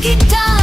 guitar